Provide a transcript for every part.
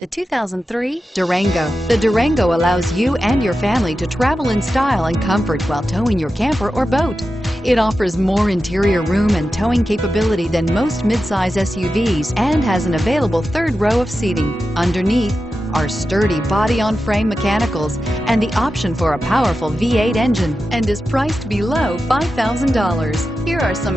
The 2003 Durango. The Durango allows you and your family to travel in style and comfort while towing your camper or boat. It offers more interior room and towing capability than most midsize SUVs and has an available third row of seating. Underneath are sturdy body-on-frame mechanicals and the option for a powerful V8 engine and is priced below $5,000. Here are some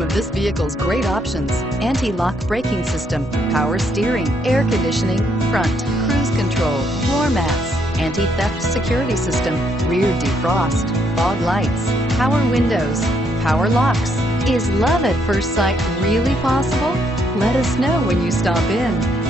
of this vehicle's great options. Anti-lock braking system, power steering, air conditioning, front, cruise control, floor mats, anti-theft security system, rear defrost, fog lights, power windows, power locks. Is love at first sight really possible? Let us know when you stop in.